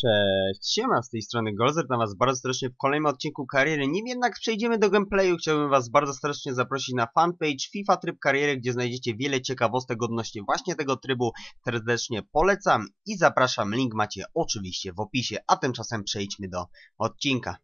Cześć, siema, z tej strony Golzer, na was bardzo serdecznie w kolejnym odcinku kariery. Nim jednak przejdziemy do gameplayu, chciałbym was bardzo serdecznie zaprosić na fanpage FIFA Tryb Kariery, gdzie znajdziecie wiele ciekawostek odnośnie właśnie tego trybu. Serdecznie polecam i zapraszam, link macie oczywiście w opisie, a tymczasem przejdźmy do odcinka.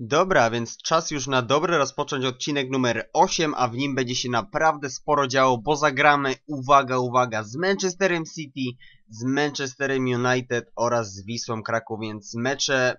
Dobra, więc czas już na dobre rozpocząć odcinek numer 8, a w nim będzie się naprawdę sporo działo, bo zagramy, uwaga, uwaga, z Manchesterem City, z Manchesterem United oraz z Wisłą Kraków, więc mecze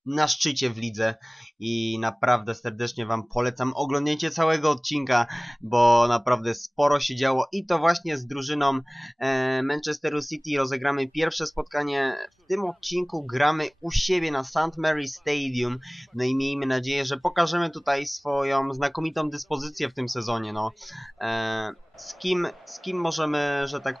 na szczycie w lidze i naprawdę serdecznie Wam polecam oglądnięcie całego odcinka, bo naprawdę sporo się działo i to właśnie z drużyną e, Manchesteru City rozegramy pierwsze spotkanie w tym odcinku, gramy u siebie na St. Mary Stadium, no i miejmy nadzieję, że pokażemy tutaj swoją znakomitą dyspozycję w tym sezonie, no. E, z kim, z kim możemy, że tak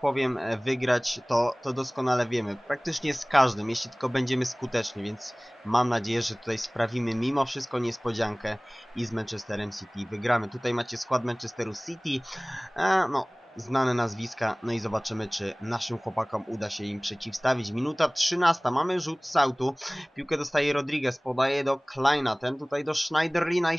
powiem, e, wygrać, to, to doskonale wiemy. Praktycznie z każdym, jeśli tylko będziemy skuteczni, więc mam nadzieję, że tutaj sprawimy mimo wszystko niespodziankę i z Manchesterem City wygramy. Tutaj macie skład Manchesteru City, e, no znane nazwiska, no i zobaczymy, czy naszym chłopakom uda się im przeciwstawić. Minuta 13, mamy rzut z autu, piłkę dostaje Rodriguez, podaje do Kleina, ten tutaj do Schneiderlina i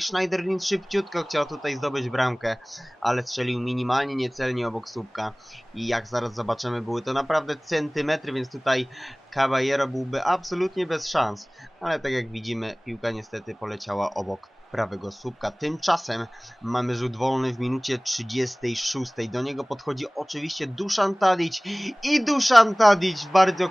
Schneiderlin szybciutko chciał tutaj zdobyć bramkę, ale strzelił minimalnie niecelnie obok słupka. I jak zaraz zobaczymy, były to naprawdę centymetry, więc tutaj Caballero byłby absolutnie bez szans, ale tak jak widzimy, piłka niestety poleciała obok prawego słupka. Tymczasem mamy rzut wolny w minucie 36. Do niego podchodzi oczywiście Duszan Tadic i Duszan Tadic w bardzo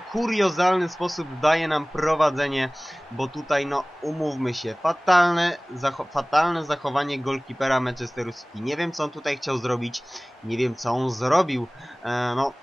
kuriozalny sposób daje nam prowadzenie, bo tutaj no umówmy się, fatalne, zacho fatalne zachowanie golkipera Manchesteru City. Nie wiem co on tutaj chciał zrobić, nie wiem co on zrobił, e, no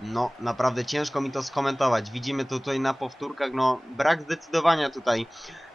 no, naprawdę ciężko mi to skomentować. Widzimy to tutaj na powtórkach, no, brak zdecydowania tutaj,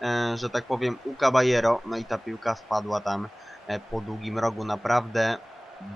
e, że tak powiem, u Caballero. No i ta piłka wpadła tam e, po długim rogu. Naprawdę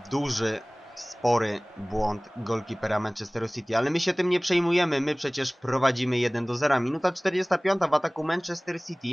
duży, spory błąd golkipera Manchesteru City. Ale my się tym nie przejmujemy. My przecież prowadzimy 1 do 0. Minuta 45 w ataku Manchester City.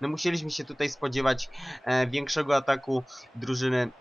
No, musieliśmy się tutaj spodziewać e, większego ataku drużyny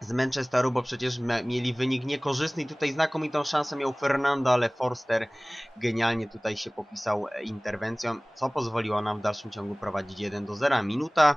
z Manchesteru, bo przecież mieli wynik niekorzystny i tutaj znakomitą szansę miał Fernando, ale Forster genialnie tutaj się popisał e, interwencją, co pozwoliło nam w dalszym ciągu prowadzić 1 do 0. Minuta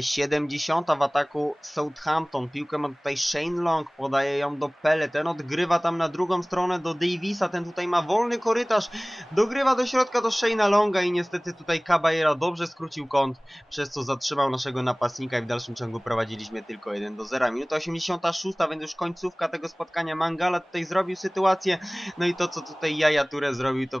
70 e, w ataku Southampton, piłkę ma tutaj Shane Long, podaje ją do Pele, ten odgrywa tam na drugą stronę do Davisa, ten tutaj ma wolny korytarz, dogrywa do środka do Shane'a Longa i niestety tutaj Caballero dobrze skrócił kąt, przez co zatrzymał naszego napastnika i w dalszym ciągu prowadziliśmy tylko 1 do 0. Minuta 86, więc już końcówka tego spotkania. Mangala tutaj zrobił sytuację, no i to co tutaj Jaja Ture zrobił to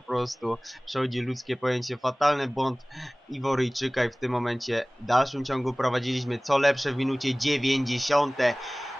po prostu przechodzi ludzkie pojęcie. Fatalny błąd Iworyjczyka i w tym momencie w dalszym ciągu prowadziliśmy co lepsze w minucie 90.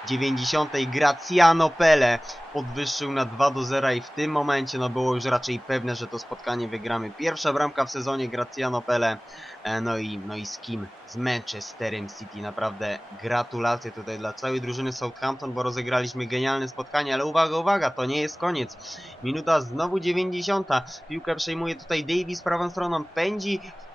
90. Graziano Pele podwyższył na 2 do 0 i w tym momencie no było już raczej pewne, że to spotkanie wygramy. Pierwsza bramka w sezonie Graziano Pele, e, no i, no i z kim? Z Manchesterem City. Naprawdę gratulacje tutaj dla całej drużyny Southampton, bo rozegraliśmy genialne spotkanie, ale uwaga, uwaga, to nie jest koniec. Minuta znowu 90. Piłkę przejmuje tutaj Davis prawą stroną, pędzi w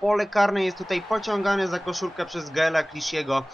pole karne, jest tutaj pociągany za koszulkę przez Gaela Clishiego.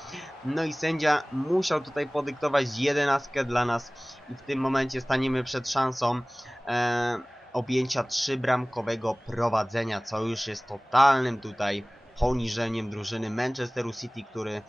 No i sędzia musiał tutaj podyktować jedenastkę dla nas i w tym momencie staniemy przed szansą e, objęcia trzybramkowego prowadzenia, co już jest totalnym tutaj poniżeniem drużyny Manchesteru City, który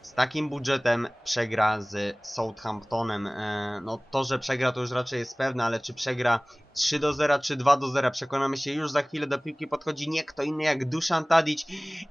z takim budżetem przegra z Southamptonem. E, no to, że przegra to już raczej jest pewne, ale czy przegra 3 do 0 czy 2 do 0? Przekonamy się już za chwilę do piłki podchodzi nie kto inny jak Duszan Tadic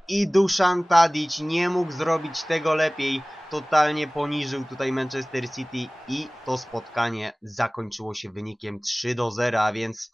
i Duszan Tadic nie mógł zrobić tego lepiej. Totalnie poniżył tutaj Manchester City i to spotkanie zakończyło się wynikiem 3 do 0, a więc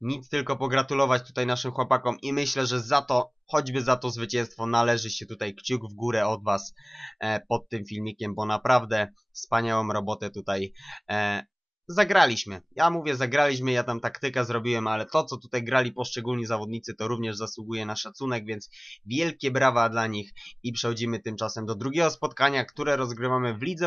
nic tylko pogratulować tutaj naszym chłopakom i myślę, że za to, choćby za to zwycięstwo należy się tutaj kciuk w górę od Was e, pod tym filmikiem, bo naprawdę wspaniałą robotę tutaj e, zagraliśmy. Ja mówię zagraliśmy, ja tam taktykę zrobiłem, ale to co tutaj grali poszczególni zawodnicy to również zasługuje na szacunek, więc wielkie brawa dla nich i przechodzimy tymczasem do drugiego spotkania, które rozgrywamy w Lidze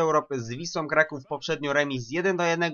Europy z Wisłą Kraków, poprzednio remis 1 do 1,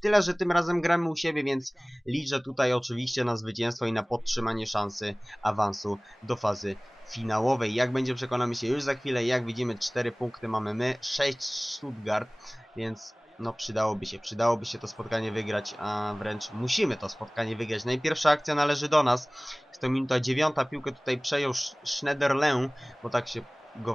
tyle że tym razem gramy u siebie, więc liczę tutaj oczywiście na zwycięstwo i na podtrzymanie szansy awansu do fazy finałowej. Jak będzie przekonamy się już za chwilę, jak widzimy 4 punkty mamy my, 6 Stuttgart, więc no przydałoby się, przydałoby się to spotkanie wygrać, a wręcz musimy to spotkanie wygrać. Najpierwsza akcja należy do nas, jest to minuta dziewiąta, piłkę tutaj przejął Schneiderlę, bo tak się go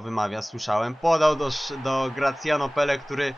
wymawia, słyszałem. Podał do, do Graciano Pele, który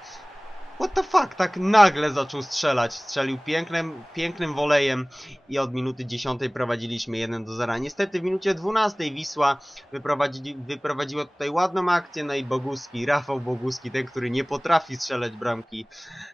What the fuck, tak nagle zaczął strzelać. Strzelił pięknym, pięknym wolejem i od minuty 10 prowadziliśmy 1 do 0. Niestety w minucie 12 Wisła wyprowadzi, wyprowadziła tutaj ładną akcję, no i Boguski, Rafał Boguski, ten, który nie potrafi strzelać bramki,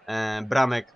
e, bramek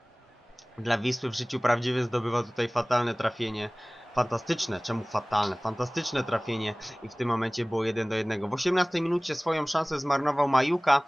dla Wisły w życiu prawdziwym zdobywa tutaj fatalne trafienie fantastyczne, czemu fatalne, fantastyczne trafienie i w tym momencie było 1 do 1. W 18 minucie swoją szansę zmarnował Majuka,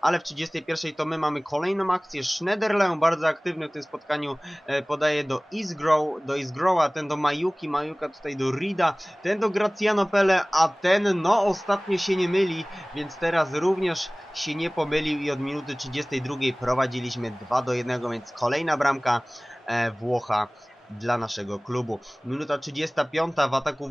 ale w 31 to my mamy kolejną akcję. Schneiderlę bardzo aktywny w tym spotkaniu e, podaje do Isgrow, do Isgrowa, ten do Majuki, Majuka tutaj do Rida, ten do Graziano Pele, a ten no ostatnio się nie myli, więc teraz również się nie pomylił i od minuty 32 prowadziliśmy 2 do 1, więc kolejna bramka e, Włocha dla naszego klubu. Minuta 35 w ataku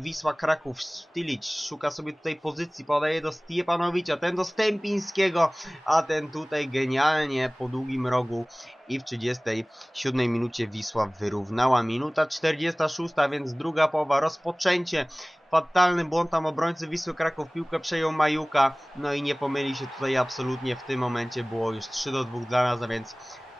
Wisła Kraków. Stilic szuka sobie tutaj pozycji, podaje do Stiepanowicza, ten do Stępińskiego, a ten tutaj genialnie po długim rogu i w 37 minucie Wisła wyrównała. Minuta 46, więc druga połowa, rozpoczęcie. Fatalny błąd tam obrońcy Wisły Kraków, piłkę przejął Majuka, no i nie pomyli się tutaj absolutnie, w tym momencie było już 3 do 2 dla nas, a więc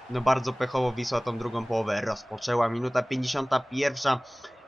no bardzo pechowo Wisła tą drugą połowę rozpoczęła. Minuta 51.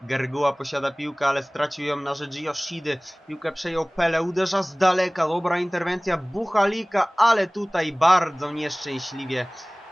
Gerguła posiada piłkę, ale stracił ją na rzecz Yoshidy. Piłkę przejął Pele, uderza z daleka. Dobra interwencja Buchalika, ale tutaj bardzo nieszczęśliwie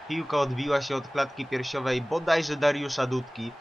piłka odbiła się od klatki piersiowej bodajże Dariusza Dudki.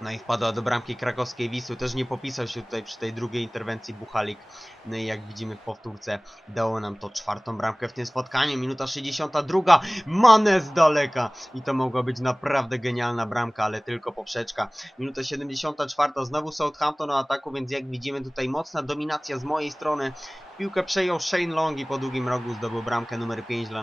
No i wpadła do bramki krakowskiej Wisły. Też nie popisał się tutaj przy tej drugiej interwencji Buchalik. No i jak widzimy w powtórce dało nam to czwartą bramkę w tym spotkaniu. Minuta 62. Mane z daleka. I to mogła być naprawdę genialna bramka, ale tylko poprzeczka. Minuta 74. Znowu Southampton o ataku, więc jak widzimy tutaj mocna dominacja z mojej strony. Piłkę przejął Shane Long i po długim rogu zdobył bramkę numer 5 dla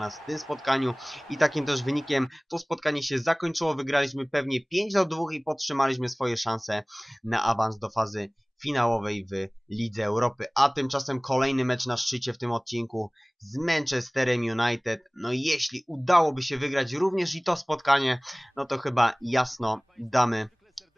nas w tym spotkaniu. I takim też wynikiem to spotkanie się zakończyło. Wygraliśmy pewnie 5 do 2 i podtrzymaliśmy swoje szanse na awans do fazy finałowej w Lidze Europy. A tymczasem kolejny mecz na szczycie w tym odcinku z Manchesterem United. No i jeśli udałoby się wygrać również i to spotkanie, no to chyba jasno damy,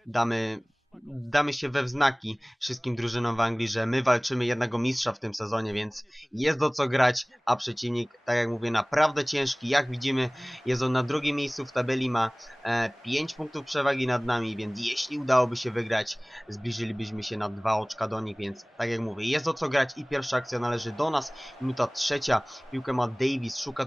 damy damy się we wznaki wszystkim drużynom w Anglii, że my walczymy jednego mistrza w tym sezonie, więc jest do co grać, a przeciwnik, tak jak mówię, naprawdę ciężki. Jak widzimy, jest on na drugim miejscu w tabeli, ma e, 5 punktów przewagi nad nami, więc jeśli udałoby się wygrać, zbliżylibyśmy się na dwa oczka do nich, więc tak jak mówię, jest do co grać i pierwsza akcja należy do nas. Minuta trzecia, piłkę ma Davis, szuka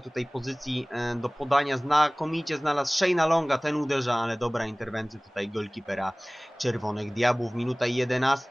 tutaj pozycji e, do podania, znakomicie znalazł Shayna Longa, ten uderza, ale dobra interwencja tutaj golkipera czerwony Czerwonych Diabłów, minuta 11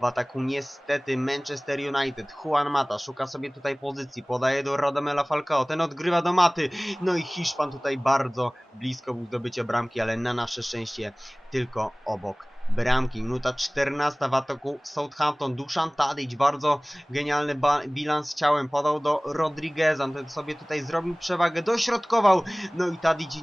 w ataku niestety Manchester United, Juan Mata szuka sobie tutaj pozycji, podaje do Radamela Falcao, ten odgrywa do Maty, no i Hiszpan tutaj bardzo blisko był zdobycia bramki, ale na nasze szczęście tylko obok bramki. Minuta 14 w ataku Southampton. Duszan Tadic, bardzo genialny bilans ciałem. Podał do Rodrigueza. Ten sobie tutaj zrobił przewagę, dośrodkował. No i Tadic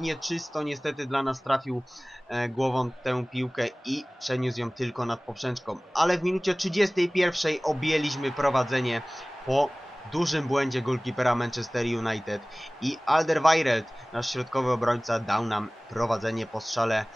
nieczysto niestety dla nas trafił e, głową tę piłkę i przeniósł ją tylko nad poprzeczką. Ale w minucie 31 objęliśmy prowadzenie po dużym błędzie golkipera Manchester United i Alderweireld, nasz środkowy obrońca, dał nam prowadzenie po strzale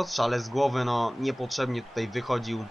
po strzale z głowy, no niepotrzebnie tutaj wychodził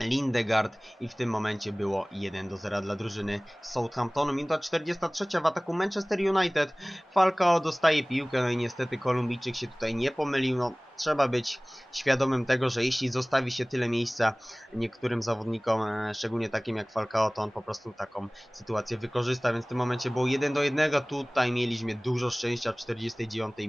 Lindegard i w tym momencie było 1 do 0 dla drużyny Southamptonu. Minuta 43 w ataku Manchester United. Falcao dostaje piłkę, no i niestety Kolumbijczyk się tutaj nie pomylił. No, trzeba być świadomym tego, że jeśli zostawi się tyle miejsca niektórym zawodnikom, e, szczególnie takim jak Falcao, to on po prostu taką sytuację wykorzysta, więc w tym momencie było 1 do 1. Tutaj mieliśmy dużo szczęścia w 49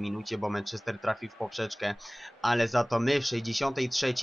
minucie, bo Manchester trafił w poprzeczkę, ale za to my w 63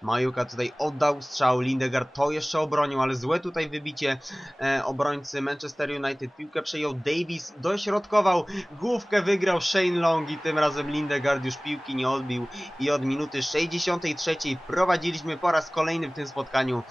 Majuka tutaj oddał strzał, Lindegard to jeszcze obronił, ale złe tutaj wybicie e, obrońcy Manchester United. Piłkę przejął Davis, dośrodkował, główkę wygrał Shane Long i tym razem Lindegard już piłki nie odbił i od minuty 63 prowadziliśmy po raz kolejny w tym spotkaniu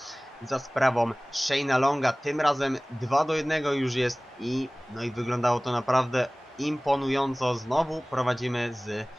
za sprawą Shayna Longa. Tym razem 2 do 1 już jest i no i wyglądało to naprawdę imponująco. Znowu prowadzimy z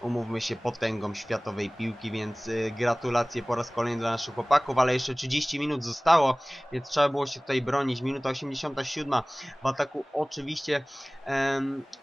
umówmy się, potęgą światowej piłki, więc y, gratulacje po raz kolejny dla naszych chłopaków, ale jeszcze 30 minut zostało, więc trzeba było się tutaj bronić. Minuta 87 w ataku oczywiście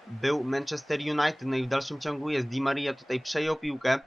był Manchester United, no i w dalszym ciągu jest. Di Maria tutaj przejął piłkę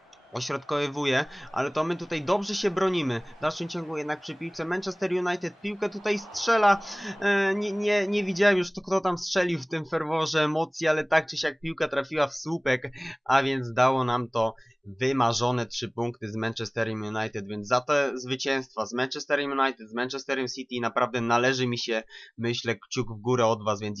ośrodkowywuje, ale to my tutaj dobrze się bronimy. W dalszym ciągu jednak przy piłce Manchester United piłkę tutaj strzela. E, nie, nie, nie widziałem już to, kto tam strzelił w tym ferworze emocji, ale tak czy siak piłka trafiła w słupek, a więc dało nam to wymarzone trzy punkty z Manchesterem United, więc za te zwycięstwa z Manchesterem United, z Manchesterem City naprawdę należy mi się, myślę, kciuk w górę od Was, więc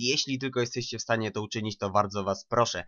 jeśli tylko jesteście w stanie to uczynić, to bardzo Was proszę.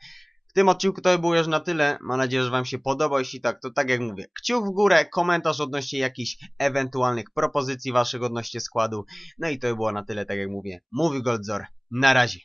Tym odcinku to by było już na tyle. Mam nadzieję, że Wam się podoba. Jeśli tak, to tak jak mówię, kciuk w górę, komentarz odnośnie jakichś ewentualnych propozycji Waszych odnośnie składu. No i to by było na tyle, tak jak mówię. Mówi Goldzor. Na razie.